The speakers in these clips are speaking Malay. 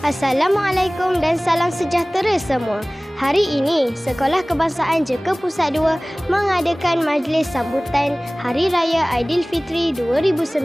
Assalamualaikum dan salam sejahtera semua. Hari ini, Sekolah Kebangsaan Jeka Pusat 2 mengadakan majlis sambutan Hari Raya Aidilfitri 2019.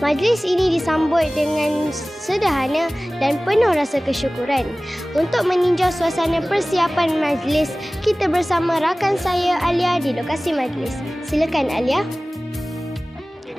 Majlis ini disambut dengan sederhana dan penuh rasa kesyukuran. Untuk meninjau suasana persiapan majlis, kita bersama rakan saya Alia di lokasi majlis. Silakan Alia.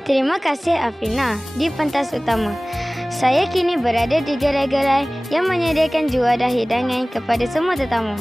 Terima kasih Afina di pentas utama. Saya kini berada di gerai-gerai yang menyediakan juadah hidangan kepada semua tetamu.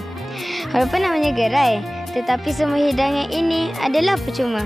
Walaupun namanya gerai, tetapi semua hidangan ini adalah percuma.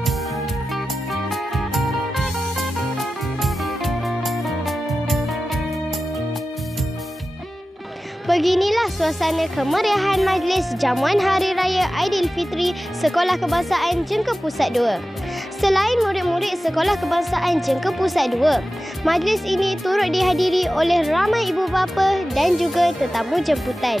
Beginilah suasana kemeriahan majlis jamuan Hari Raya Aidilfitri Sekolah Kebangsaan Jengka Pusat 2. Selain murid-murid Sekolah Kebangsaan Jengka Pusat 2, majlis ini turut dihadiri oleh ramai ibu bapa dan juga tetamu jemputan.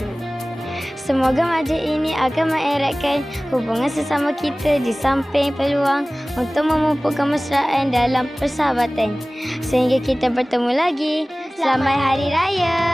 Semoga majlis ini akan mengeratkan hubungan sesama kita di samping peluang untuk memupuk kemesraan dalam persahabatan. Sehingga kita bertemu lagi. Selamat Hari Raya!